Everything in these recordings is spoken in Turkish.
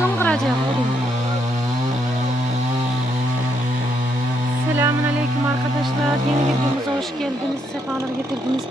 Odun kıracak odun. Selamun aleyküm arkadaşlar. Yeni videomuza hoş geldiniz. Sefalar getirdiniz.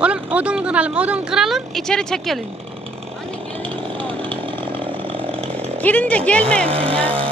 Oğlum odun kıralım, odun kıralım. içeri çekelim. Anne gelirim sonra. Girince gelmeyin sen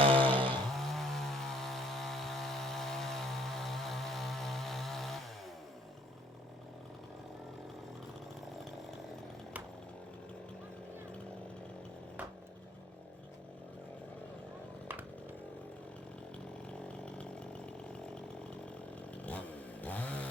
ya.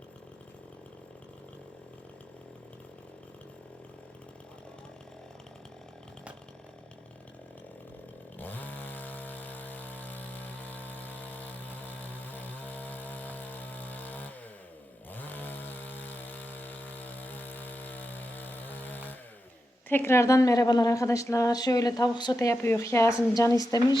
Tekrardan merhabalar arkadaşlar. Şöyle tavuk sote yapıyor. Yasin canı istemiş.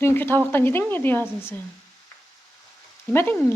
Dünkü tavuktan yedin miydi Yasin sen? Yemedin mi?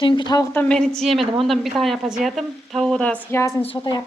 Dünkü tavuktan ben hiç yemedim. Ondan bir daha yapacaktım. Tavuğu da Yasin sote yap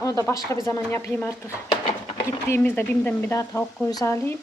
Onu da başka bir zaman yapayım artık. Gittiğimizde bimden bir daha tavuk koyusu alayım.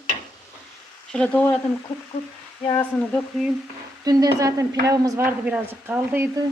Şöyle doğradım kut kut yağsını dökeyim. Dünden zaten pilavımız vardı birazcık kaldıydı.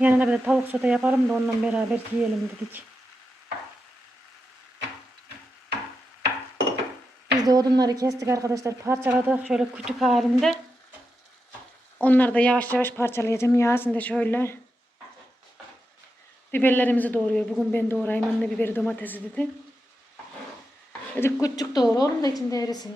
Yanına bir de tavuk sote yapalım da onunla beraber yiyelim dedik. Biz de odunları kestik arkadaşlar parçaladık şöyle küçük halinde. Onları da yavaş yavaş parçalayacağım. Yasin de şöyle biberlerimizi doğruyor. Bugün ben doğrayayım anne biberi domatesi dedi. Dedik küçük doğru oğlum da içinde erisin.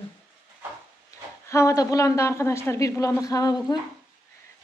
Hava da bulandı arkadaşlar. Bir bulanık hava bugün.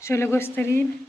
Şöyle göstereyim.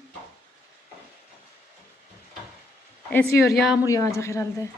Esiyor yağmur yağacak herhalde.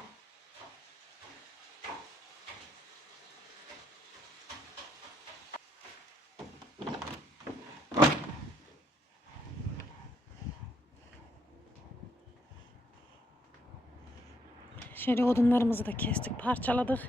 Şöyle odunlarımızı da kestik, parçaladık.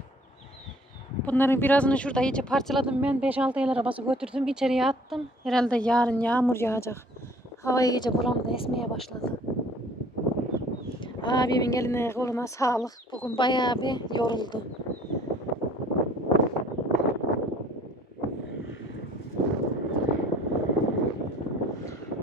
Bunların birazını şurada iyice parçaladım ben. 5-6 el arabası götürdüm, içeriye attım. Herhalde yarın yağmur yağacak. Hava iyice bulandı, esmeye başladı. Abimin eline koluna sağlık. Bugün bayağı bir yoruldu.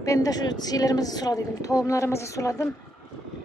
Ben de şu şeylerimizi suladıydım. Tohumlarımızı suladım.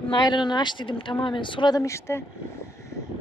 Naylonu açtıydım tamamen suladım işte.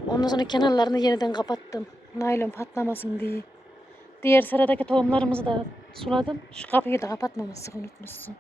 Ondan sonra kenarlarını yeniden kapattım. Naylon patlamasın diye. Diğer sıradaki tohumlarımızı da suladım. Şu kapıyı da kapatmamışsın unutmuşsun.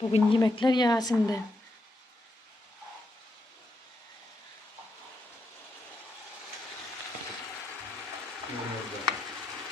Bugün yemekler Yasin'de.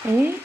İyi.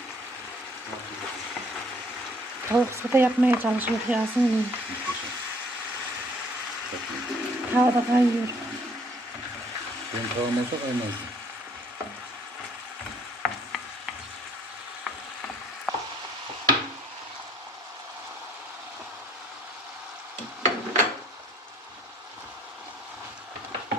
Tavuk sote yapmaya çalışıyor Yasin'in. Havada kayıyor. Ben kavurmasa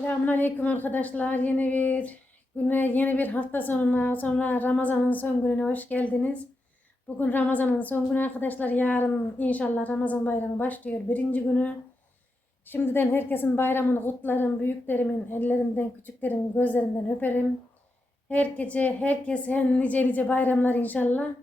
kaymaz. Selamünaleyküm arkadaşlar. Yeni bir güne, yeni bir hafta sonuna, sonra Ramazan'ın son gününe hoş geldiniz. Bugün Ramazan'ın son günü arkadaşlar. Yarın inşallah Ramazan bayramı başlıyor. Birinci günü. Şimdiden herkesin bayramını kutlarım. Büyüklerimin ellerinden, küçüklerimin gözlerinden öperim. Herkese, herkese nice nice bayramlar inşallah.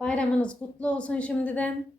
Bayramınız kutlu olsun şimdiden.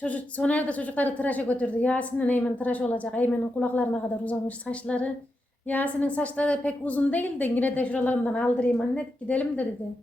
Çocuk, Soner de çocukları tıraşa götürdü. Yasin'le Eymen tıraş olacak. Eymen'in kulaklarına kadar uzamış saçları. Yasin'in saçları pek uzun değil de yine de şuralarından aldırayım anne gidelim de dedi.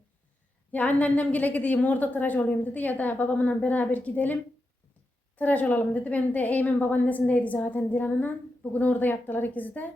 Ya anneannem gile gideyim orada tıraş olayım dedi ya da babamla beraber gidelim. Tıraş olalım dedi. Ben de Eymen babaannesindeydi zaten Dilan'la. Bugün orada yaptılar ikisi de.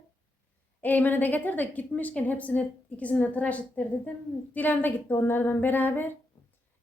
Eymen'i de getir de gitmişken hepsini ikisini de tıraş ettir dedim. Dilan da gitti onlardan beraber.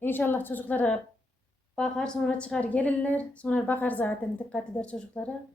İnşallah çocuklara bakar sonra çıkar gelirler. Sonra bakar zaten dikkat eder çocuklara.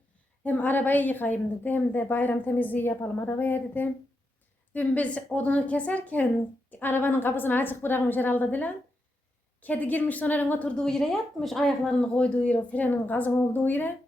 Hem arabayı yıkayayım dedi hem de bayram temizliği yapalım arabaya dedi. Dün biz odunu keserken arabanın kapısını açık bırakmış herhalde Dilan. Kedi girmiş Soner'in oturduğu yere yatmış. Ayaklarını koyduğu yere, frenin gazın olduğu yere.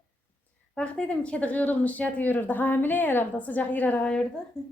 Bak dedim kedi kıvrılmış yatıyor orada. Hamile herhalde sıcak yer arıyordu.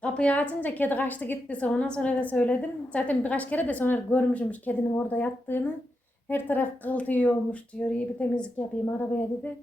Kapıyı açınca kedi kaçtı gitti sonra. Sonra da söyledim. Zaten birkaç kere de sonra görmüşmüş kedinin orada yattığını. Her taraf kıltıyor olmuş diyor. İyi bir temizlik yapayım arabaya dedi.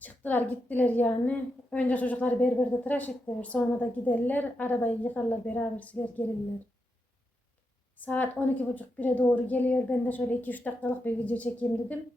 Çıktılar gittiler yani. Önce çocukları berberde tıraş ettiler. Sonra da giderler. Arabayı yıkarlar beraber siler gelirler. Saat 12.30-1'e doğru geliyor. Ben de şöyle 2-3 dakikalık bir video çekeyim dedim.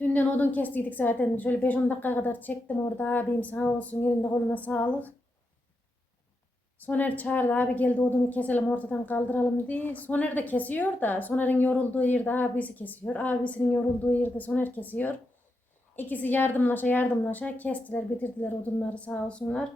Dünden odun kestiydik zaten. Şöyle 5-10 dakika kadar çektim orada. Abim sağ olsun elinde koluna sağlık. Soner çağırdı abi geldi odunu keselim ortadan kaldıralım diye. Soner de kesiyor da Soner'in yorulduğu yerde abisi kesiyor. Abisinin yorulduğu yerde Soner kesiyor. İkisi yardımlaşa yardımlaşa kestiler bitirdiler odunları sağ olsunlar.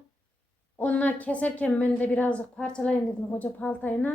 Onlar keserken ben de birazcık parçalayayım dedim koca paltayla.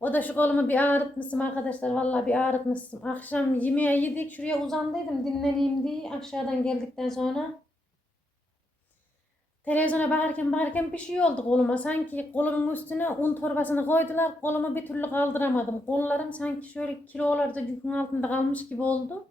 O da şu kolumu bir ağrıtmışım arkadaşlar. Vallahi bir ağrıtmışım. Akşam yemeğe yedik. Şuraya uzandıydım dinleneyim diye. Aşağıdan geldikten sonra. Televizyona bakarken bakarken bir şey oldu koluma. Sanki kolumun üstüne un torbasını koydular. Kolumu bir türlü kaldıramadım. Kollarım sanki şöyle kilolarca yükün altında kalmış gibi oldu.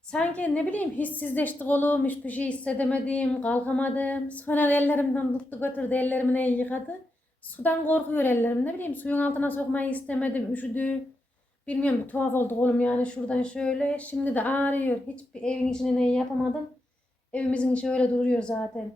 Sanki ne bileyim hissizleşti kolum. Hiçbir şey hissedemedim. Kalkamadım. Sonra ellerimden tuttu götürdü. Ellerimi ne yıkadı. Sudan korkuyor ellerim. Ne bileyim suyun altına sokmayı istemedim. Üşüdü. Bilmiyorum tuhaf oldu kolum yani şuradan şöyle. Şimdi de ağrıyor. Hiçbir evin içine ne yapamadım. Evimizin içi öyle duruyor zaten.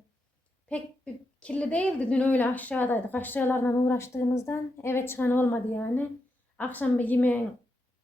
Pek kirli değildi. Dün öyle aşağıdaydık. Aşağılardan uğraştığımızdan eve çıkan olmadı yani. Akşam bir yemeğin,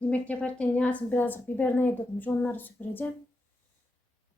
yemek yaparken Yasin birazcık biber neye dökmüş. Onları süpüreceğim.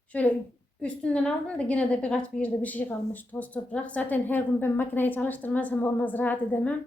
Şöyle üstünden aldım da yine de birkaç bir yerde bir şey kalmış. Toz toprak. Zaten her gün ben makineyi çalıştırmazsam olmaz. Rahat edemem.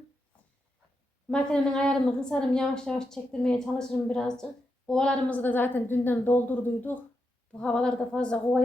Makinenin ayarını kısarım. Yavaş yavaş çektirmeye çalışırım birazcık. Kovalarımızı da zaten dünden doldurduyduk. Bu havalarda fazla kova.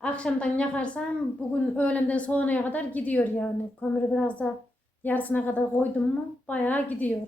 Akşamdan yakarsam bugün öğlenden sonraya kadar gidiyor yani. Kömürü biraz da yarısına kadar koydum mu bayağı gidiyor.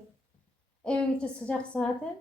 Evin içi sıcak zaten.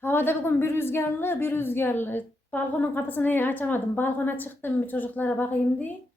Havada bugün bir rüzgarlı bir rüzgarlı. Balkonun kapısını açamadım. Balkona çıktım bir çocuklara bakayım diye.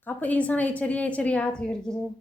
Kapı insana içeriye içeriye atıyor gibi.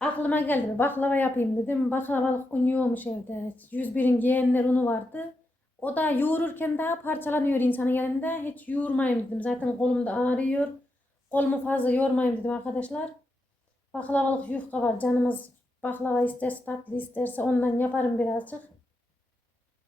Aklıma geldi baklava yapayım dedim. Baklavalık un yoğmuş evde. 101'in yeğenler unu vardı. O da yoğururken daha parçalanıyor insanın elinde. Hiç yoğurmayayım dedim. Zaten kolum da ağrıyor. Kolumu fazla yormayayım dedim arkadaşlar. Baklavalık yufka var. Canımız baklava isterse tatlı isterse ondan yaparım birazcık.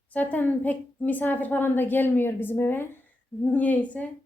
Zaten pek misafir falan da gelmiyor bizim eve. Niyeyse.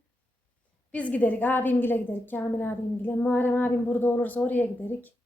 Biz giderik. Abimgile giderik. Kamil abimgile. Muharrem abim burada olursa oraya giderik.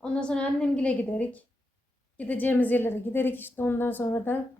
Ondan sonra annemgile giderik. Gideceğimiz yerlere giderik işte ondan sonra da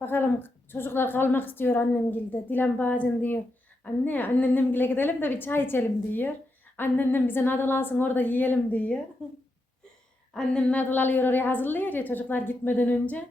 bakalım çocuklar kalmak istiyor annemgilde. Dilan bazen diyor. Anne anneannemgile gidelim de bir çay içelim diyor. Anneannem bize nadal alsın orada yiyelim diyor. Annem nadal alıyor oraya hazırlıyor ya çocuklar gitmeden önce.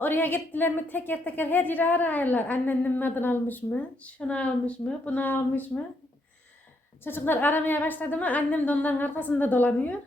Oraya gittiler mi teker teker her yeri ararlar. Anneannem nadal almış mı? Şunu almış mı? Bunu almış mı? Çocuklar aramaya başladı mı annem de onların arkasında dolanıyor.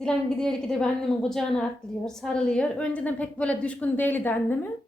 Dilan gidiyor gidip annemin kucağına atlıyor, sarılıyor. Önceden pek böyle düşkün değildi anneme.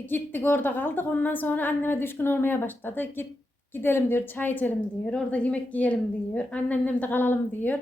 Bir gittik orada kaldık. Ondan sonra anneme düşkün olmaya başladı. Git gidelim diyor, çay içelim diyor. Orada yemek yiyelim diyor. Anneannem de kalalım diyor.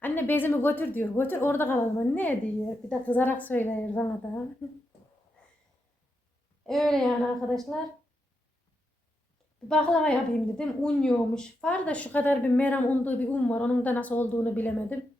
Anne bezimi götür diyor. Götür orada kalalım anne diyor. Bir de kızarak söylüyor bana da. Öyle yani arkadaşlar. Bir baklava yapayım dedim. Un yoğmuş. Var da şu kadar bir meram unduğu bir un var. Onun da nasıl olduğunu bilemedim.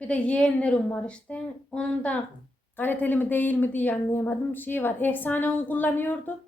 Bir de yeğenlerim var işte. Onun da kaliteli mi değil mi diye anlayamadım. Şey var. Efsane un kullanıyordum.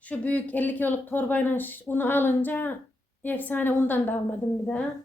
Şu büyük 50 kiloluk torbayla unu alınca efsane undan da almadım bir daha.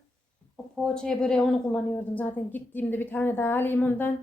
O poğaçaya böreğe onu kullanıyordum. Zaten gittiğimde bir tane daha alayım ondan.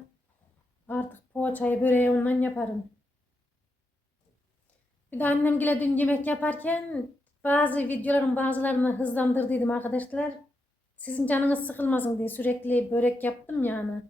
Artık poğaçayı böreği ondan yaparım. Bir de annemgile dün yemek yaparken bazı videoların bazılarını hızlandırdıydım arkadaşlar. Sizin canınız sıkılmasın diye sürekli börek yaptım yani.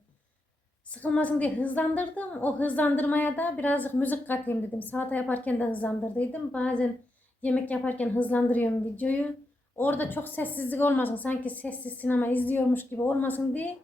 Sıkılmasın diye hızlandırdım. O hızlandırmaya da birazcık müzik katayım dedim. Salata yaparken de hızlandırdıydım. Bazen yemek yaparken hızlandırıyorum videoyu. Orada çok sessizlik olmasın. Sanki sessiz sinema izliyormuş gibi olmasın diye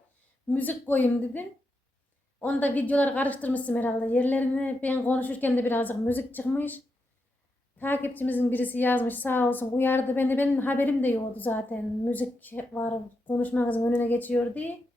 müzik koyayım dedim. Onda videoları karıştırmışsın herhalde. Yerlerini ben konuşurken de birazcık müzik çıkmış. Takipçimizin birisi yazmış sağ olsun uyardı beni. Benim haberim de yoktu zaten. Müzik var konuşmamızın önüne geçiyor diye.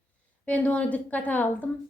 Ben de onu dikkate aldım.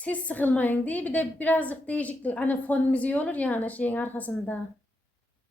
Siz sıkılmayın diye bir de birazcık değişiklik. Hani fon müziği olur ya hani şeyin arkasında.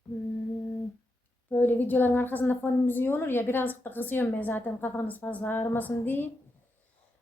Hmm, böyle videoların arkasında fon müziği olur ya birazcık da kısıyorum ben zaten kafanız fazla ağrımasın diye.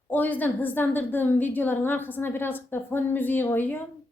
O yüzden hızlandırdığım videoların arkasına birazcık da fon müziği koyuyorum.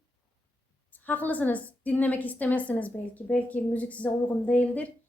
Haklısınız. Dinlemek istemezsiniz belki. Belki müzik size uygun değildir.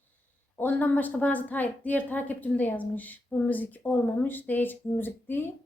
Ondan başka bazı ta- diğer takipçim de yazmış. Bu müzik olmamış. Değişik bir müzik değil.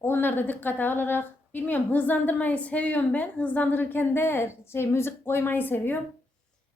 Onları da dikkate alarak bilmiyorum hızlandırmayı seviyorum ben. Hızlandırırken de şey müzik koymayı seviyorum.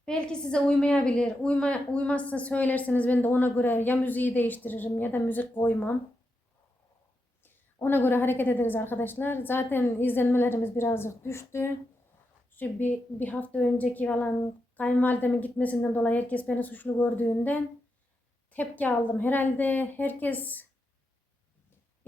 Belki size uymayabilir. Uyma, uymazsa söylerseniz ben de ona göre ya müziği değiştiririm ya da müzik koymam. Ona göre hareket ederiz arkadaşlar. Zaten izlenmelerimiz birazcık düştü. Şu bir, bir hafta önceki falan kayınvalidemin gitmesinden dolayı herkes beni suçlu gördüğünden tepki aldım. Herhalde herkes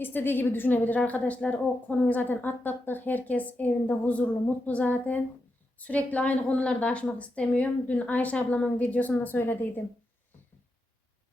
istediği gibi düşünebilir arkadaşlar. O konuyu zaten atlattık. Herkes evinde huzurlu, mutlu zaten. Sürekli aynı konularda aşmak istemiyorum. Dün Ayşe ablamın videosunda söylediydim.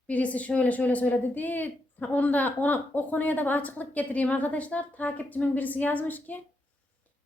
Birisi şöyle şöyle söyledi diye. Onda ona o konuya da bir açıklık getireyim arkadaşlar. Takipçimin birisi yazmış ki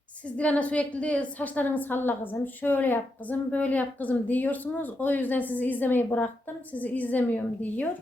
siz Dilan'a sürekli saçlarını salla kızım, şöyle yap kızım, böyle yap kızım diyorsunuz. O yüzden sizi izlemeyi bıraktım. Sizi izlemiyorum diyor.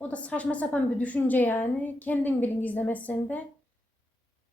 O da saçma sapan bir düşünce yani. Kendin bilin izlemezsen de.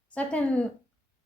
Zaten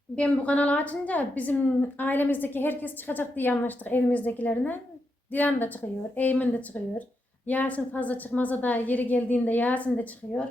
ben bu kanalı açınca bizim ailemizdeki herkes çıkacak diye anlaştık evimizdekilerine. Dilan da çıkıyor, Eymen de çıkıyor. Yasin fazla çıkmasa da yeri geldiğinde Yasin de çıkıyor.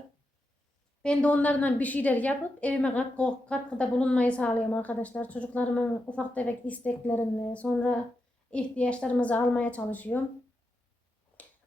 Ben de onlardan bir şeyler yapıp evime katkı, katkıda bulunmayı sağlıyorum arkadaşlar. Çocuklarımın ufak tefek isteklerini, sonra ihtiyaçlarımızı almaya çalışıyorum.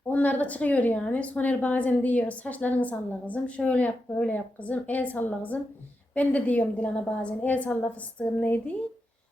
Onlar da çıkıyor yani. Soner bazen diyor saçlarını salla kızım. Şöyle yap böyle yap kızım. El salla kızım. Ben de diyorum Dilan'a bazen el salla fıstığım neydi.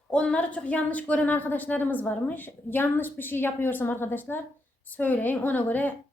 Onları çok yanlış gören arkadaşlarımız varmış. Yanlış bir şey yapıyorsam arkadaşlar söyleyin. Ona göre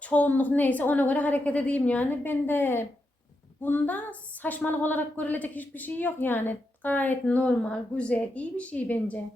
çoğunluk neyse ona göre hareket edeyim yani. Ben de bunda saçmalık olarak görülecek hiçbir şey yok yani. Gayet normal, güzel, iyi bir şey bence.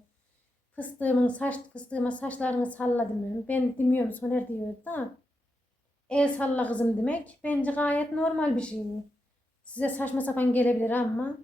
Fıstığımın saç fıstığıma saçlarını salla demiyorum. Ben demiyorum Soner diyor da. El salla kızım demek bence gayet normal bir şey. Size saçma sapan gelebilir ama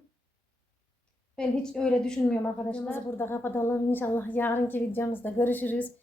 ben hiç öyle düşünmüyorum arkadaşlar. Videomuzu burada kapatalım. İnşallah yarınki videomuzda görüşürüz.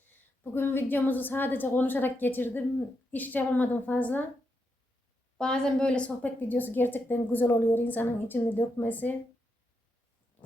Bugün videomuzu sadece konuşarak geçirdim. İş yapamadım fazla. Bazen böyle sohbet videosu gerçekten güzel oluyor insanın içini dökmesi.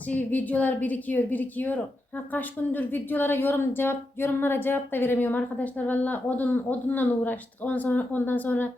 Şey, videolar birikiyor, birikiyor. Ha, kaç gündür videolara yorum cevap yorumlara cevap da veremiyorum arkadaşlar. Valla odun odunla uğraştık. Ondan sonra ondan sonra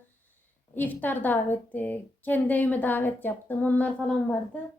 iftar daveti, kendi evime davet yaptım. Onlar falan vardı.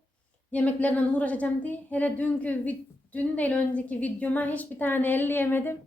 Yemeklerle uğraşacağım diye. Hele dünkü dün değil önceki videoma hiçbir tane elleyemedim.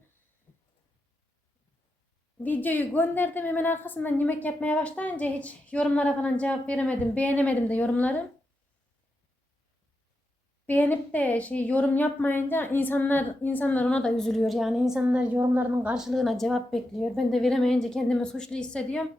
Videoyu gönderdim hemen arkasından yemek yapmaya başlayınca hiç yorumlara falan cevap veremedim. Beğenemedim de yorumları. Beğenip de şey yorum yapmayınca insanlar insanlar ona da üzülüyor. Yani insanlar yorumlarının karşılığına cevap bekliyor. Ben de veremeyince kendimi suçlu hissediyorum.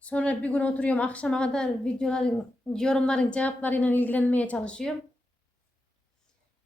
Sonra bir gün oturuyorum akşama kadar videoların, yorumların cevaplarıyla ilgilenmeye çalışıyorum.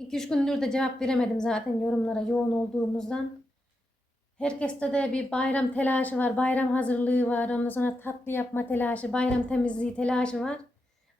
2-3 gündür de cevap veremedim zaten yorumlara yoğun olduğumuzdan. Herkeste de bir bayram telaşı var, bayram hazırlığı var, ondan sonra tatlı yapma telaşı, bayram temizliği telaşı var.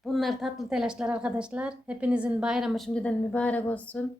Bunlar tatlı telaşlar arkadaşlar. Hepinizin bayramı şimdiden mübarek olsun.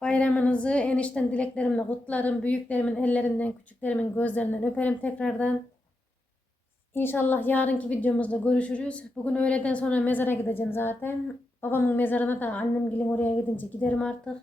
Bayramınızı enişten dileklerimle kutlarım. Büyüklerimin ellerinden, küçüklerimin gözlerinden öperim tekrardan. İnşallah yarınki videomuzda görüşürüz. Bugün öğleden sonra mezara gideceğim zaten. Babamın mezarına da annem gelin oraya gidince giderim artık.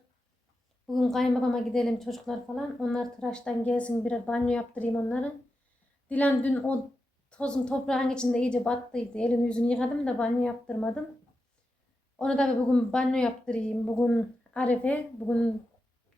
Bugün kayınbabama gidelim çocuklar falan. Onlar tıraştan gelsin birer banyo yaptırayım onları. Dilan dün o tozun toprağın içinde iyice battıydı. Elini yüzünü yıkadım da banyo yaptırmadım. Onu da bugün banyo yaptırayım. Bugün Arefe. Bugün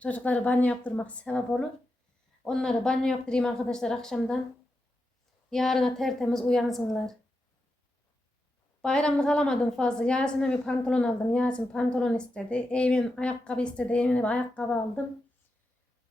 çocukları banyo yaptırmak sevap olur. Onları banyo yaptırayım arkadaşlar akşamdan. Yarına tertemiz uyansınlar. Bayramlık alamadım fazla. Yasin'e bir pantolon aldım. Yasin pantolon istedi. Eymen ayakkabı istedi. Eymen'e bir ayakkabı aldım.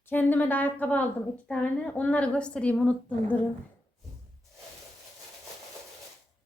Kendime de ayakkabı aldım iki tane. Onları göstereyim unuttum durun.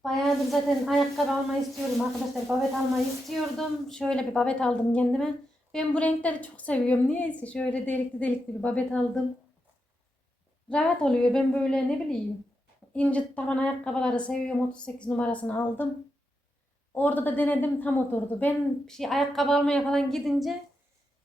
Bayağıdır zaten ayakkabı almayı istiyorum arkadaşlar. Babet almayı istiyordum. Şöyle bir babet aldım kendime. Ben bu renkleri çok seviyorum. Niyeyse şöyle delikli delikli bir babet aldım. Rahat oluyor. Ben böyle ne bileyim. İnce taban ayakkabıları seviyorum. 38 numarasını aldım. Orada da denedim tam oturdu. Ben bir şey ayakkabı almaya falan gidince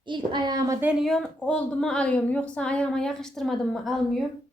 ilk ayağıma deniyorum. Oldu mu alıyorum. Yoksa ayağıma yakıştırmadım mı almıyorum.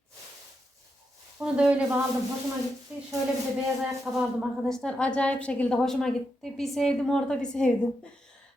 Bunu da öyle aldım. Hoşuma gitti. Şöyle bir de beyaz ayakkabı aldım arkadaşlar. Acayip şekilde hoşuma gitti. Bir sevdim orada bir sevdim.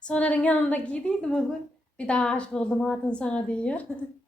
Soner'in yanında giydiydim o gün. Bir daha aşık oldum hatun sana diyor.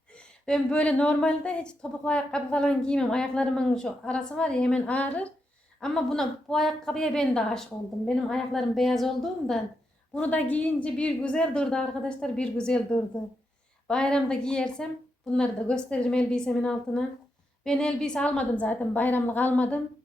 ben böyle normalde hiç topuklu ayakkabı falan giymem. Ayaklarımın şu arası var ya hemen ağrır. Ama buna bu ayakkabıya ben de aşık oldum. Benim ayaklarım beyaz olduğundan. Bunu da giyince bir güzel durdu arkadaşlar. Bir güzel durdu. Bayramda giyersem bunları da gösteririm elbisemin altına. Ben elbise almadım zaten. Bayramlık almadım.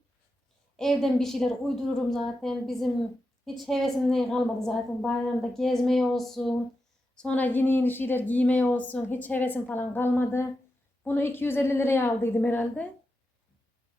Evden bir şeyler uydururum zaten. Bizim hiç hevesim ne kalmadı zaten. Bayramda gezmeye olsun. Sonra yeni yeni şeyler giymeye olsun. Hiç hevesim falan kalmadı. Bunu 250 liraya aldıydım herhalde.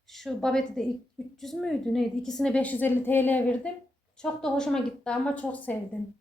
Şu babeti de 300 müydü neydi? İkisine 550 TL verdim. Çok da hoşuma gitti ama çok sevdim.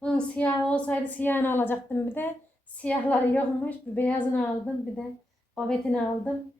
Bunun siyahı olsaydı siyahını alacaktım bir de. Siyahları yokmuş. Bir beyazını aldım bir de babetini aldım.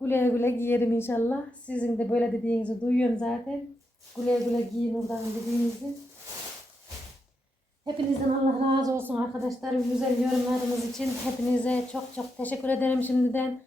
Güle güle giyerim inşallah. Sizin de böyle dediğinizi duyuyorum zaten. Güle güle giyin oradan dediğinizi. Hepinizden Allah razı olsun arkadaşlar. Güzel yorumlarınız için hepinize çok çok teşekkür ederim şimdiden.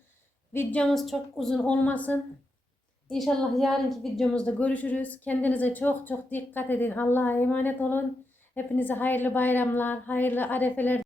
Videomuz çok uzun olmasın. İnşallah yarınki videomuzda görüşürüz. Kendinize çok çok dikkat edin. Allah'a emanet olun. Hepinize hayırlı bayramlar, hayırlı arefeler